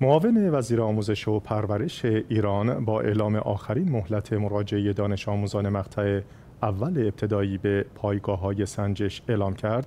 معاون وزیر آموزش و پرورش ایران با اعلام آخرین مهلت مراجعه دانش آموزان مقطع اول ابتدایی به پایگاه های سنجش اعلام کرد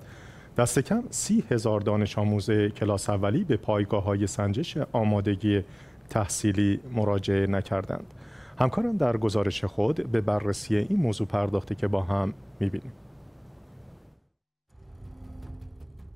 دست کم سی هزار دانش آموز کلاس اولی به پایگاه های سنجش آمادگی تحصیلی مراجعه نکردند. همکاران در گزارش خود به بررسی این موضوع پرداخته که با هم می‌بینیم.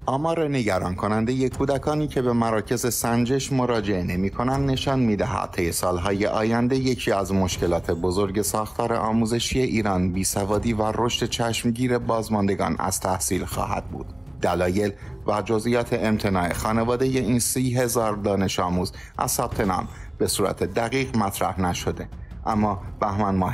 آمار نگران کننده کودکانی که به مراکز سنجش مراجعه نمی کنند نشان می دهد طی سالهای آینده یکی از مشکلات بزرگ ساختار آموزشی ایران بیسوادی و رشد چشمگیر بازماندگان از تحصیل خواهد بود. دلایل و جزئیات امتناع خانواده این سی هزار دانش آموز از ثبت نام به صورت دقیق مطرح نشده اما بهمن ماه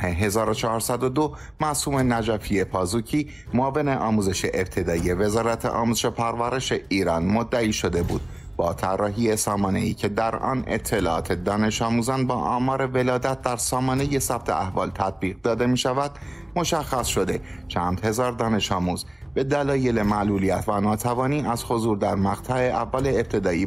1402 معصوم نجفی پازوکی معاون آموزش ابتدایی وزارت آموزش پرورش ایران مدعی شده بود با طراحی سامانه ای که در آن اطلاعات دانش آموزان با آمار ولادت در سامانه ثبت احوال تطبیق داده می شود مشخص شده چند هزار دانش آموز به دلایل معلولیت و ناتوانی از حضور در مقطع اول ابتدایی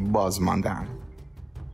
باز ماندند.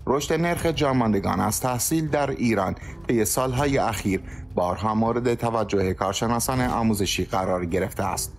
رشد نرخ جاماندگان از تحصیل در ایران طی سالهای اخیر بارها مورد توجه کارشناسان آموزشی قرار گرفته است.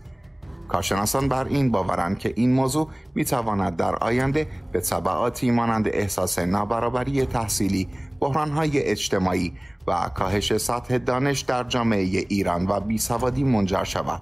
کارشناسان بر این باورند که این موضوع می تواند در آینده به طبعاتی مانند احساس نابرابری تحصیلی، بحرانهای اجتماعی و کاهش سطح دانش در جامعه ایران و بیسوادی منجر شود.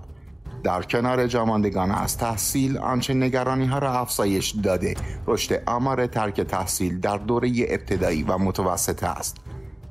در کنار جاماندگان از تحصیل آنچه نگرانی ها را افزایش داده رشد آمار ترک تحصیل در دوره ابتدایی و متوسطه است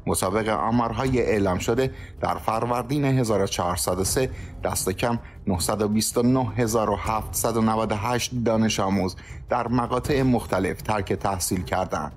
مسابق آمارهای اعلام شده در فروردین 1403 دست کم 929798 دانش آموز در مقاطع مختلف ترک تحصیل کردند.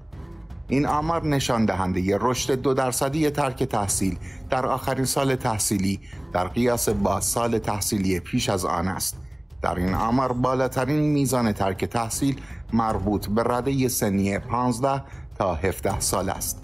این آمار نشان دهنده رشد دو درصدی ترک تحصیل در آخرین سال تحصیلی در قیاس با سال تحصیلی پیش از آن است. در این آمار بالاترین میزان ترک تحصیل مربوط به رده سنی 15 تا 17 سال است.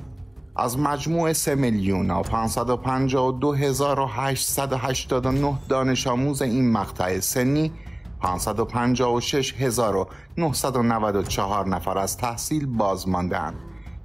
از مجموع 3 میلیون و 552 هزار و 889 دانش آموز این مقطع سنی 556 هزار و 994 نفر از تحصیل باز ماندند.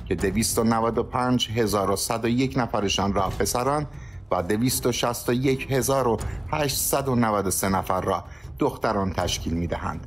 که 295101 نفرشان را پسران و 261893 نفر را دختران تشکیل می دهند.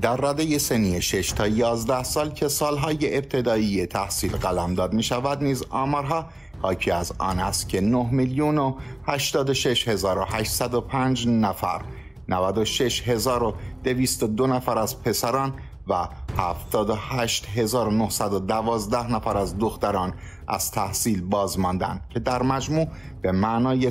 در رده سنی 6 تا 11 سال که سالهای ابتدایی تحصیل قلمداد می شود نیز آمارها حاکی از آن است که 9 میلیون و 86805 نفر 96202 نفر از پسران و 78912 نفر از دختران از تحصیل باز ماندند که در مجموع به معنای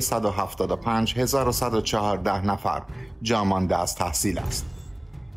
175114 نفر جامانده از تحصیل است.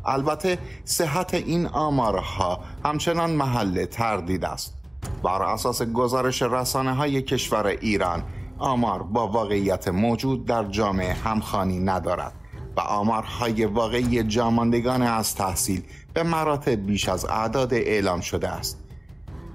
البته صحت این آمارها همچنان محل تردید است. بر اساس گزارش رسانه های کشور ایران آمار با واقعیت موجود در جامعه همخانی ندارد و آمارهای واقعی جاماندگان از تحصیل به مراتب بیش از اعداد اعلام شده است.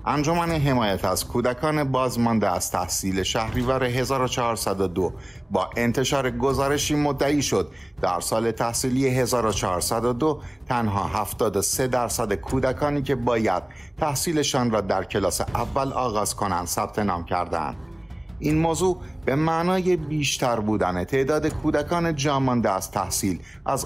انجمن حمایت از کودکان بازمانده از تحصیل شهریور 1402 با انتشار گزارشی مدعی شد در سال تحصیلی 1402 تنها 73 درصد کودکانی که باید تحصیلشان را در کلاس اول آغاز کنند ثبت نام کردند. این موضوع به معنای بیشتر بودن تعداد کودکان جامانده از تحصیل از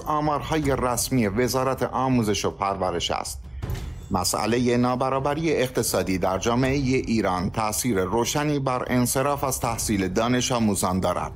آمارهای رسمی وزارت آموزش و پرورش است. مسئله نابرابری اقتصادی در جامعه ایران تاثیر روشنی بر انصراف از تحصیل دانش آموزان دارد.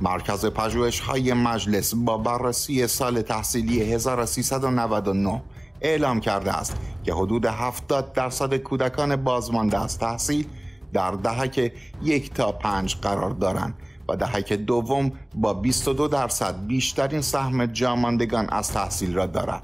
مرکز پژوهش های مجلس با بررسی سال تحصیلی 1399 اعلام کرده است که حدود 70 درصد کودکان بازمانده از تحصیل در دهک یک تا پنج قرار دارند و دهک دوم با 22 درصد بیشترین سهم جاماندگان از تحصیل را دارد.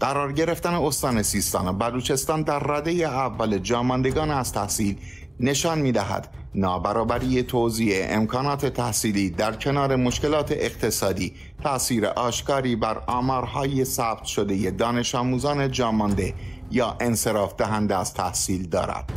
قرار گرفتن استان سیستان و بلوچستان در رده اول جاماندگان از تحصیل نشان می دهد نابرابری توزیع امکانات تحصیلی در کنار مشکلات اقتصادی تأثیر آشکاری بر آمارهای ثبت شده دانش آموزان جامانده یا انصراف دهنده از تحصیل دارد.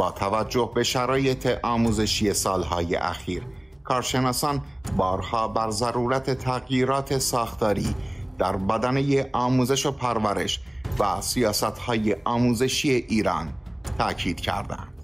با توجه به شرایط آموزشی سالهای اخیر کارشناسان بارها بر ضرورت تغییرات ساختاری در بدنه آموزش و پرورش و سیاست های آموزشی ایران تاکید کردند.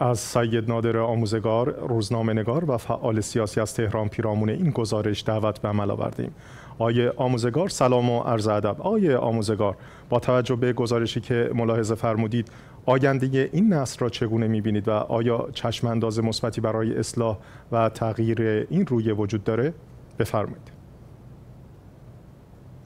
از سید نادر آموزگار، روزنامه نگار و فعال سیاسی از تهران پیرامون این گزارش دعوت به عمل آوردیم. آیه آموزگار سلام و عرض ادب. آیه آموزگار با توجه به گزارشی که ملاحظه فرمودید آینده این نسل را چگونه می‌بینید و آیا چشم انداز مثبتی برای اصلاح و تغییر این رویه وجود داره؟ بفرمایید.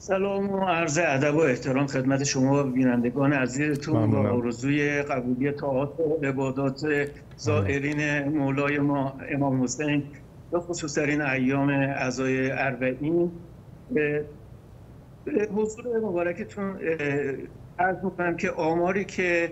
سلام و عرض ادب و احترام خدمت شما بینندگان عزیزتون و آرزوی قبولی طاعات و عبادات زائرین مولای ما امام حسین به خصوص در این ایام اعضای اربعین. به حضور مبارکتون عرض می‌کنم که آماری که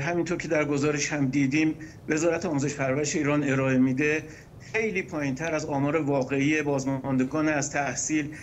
همینطور که در گزارش هم دیدیم وزارت آموزش پرورش ایران ارائه میده. خیلی پایین تر از آمار واقعی بازماندگان از تحصیل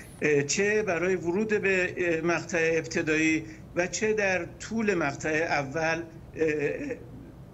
چه برای ورود به مقطع ابتدایی و چه در طول مقطع اول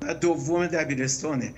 و دوم دبیرستانه.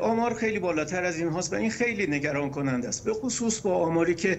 آمار خیلی بالاتر از این هاست و این خیلی نگران کننده است. به خصوص با آماری که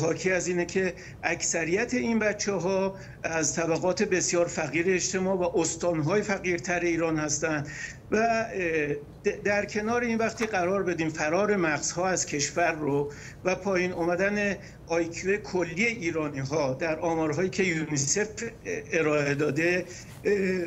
حاکی از اینه که اکثریت این بچه ها از طبقات بسیار فقیر اجتماع و استانهای فقیرتر ایران هستند. و در کنار این وقتی قرار بدیم فرار مغزها از کشور رو و پایین اومدن آیکیو کلی ایرانی ها در آمارهایی که یونیسف ارائه داده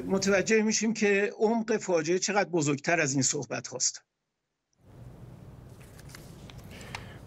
متوجه میشیم که عمق فاجعه چقدر بزرگتر از این صحبت هاست.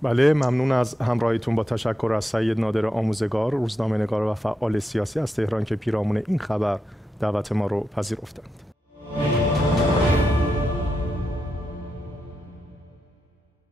بله ممنون از همراهیتون با تشکر از سید نادر آموزگار روزنامه نگار و فعال سیاسی از تهران که پیرامون این خبر دعوت ما رو پذیرفتند.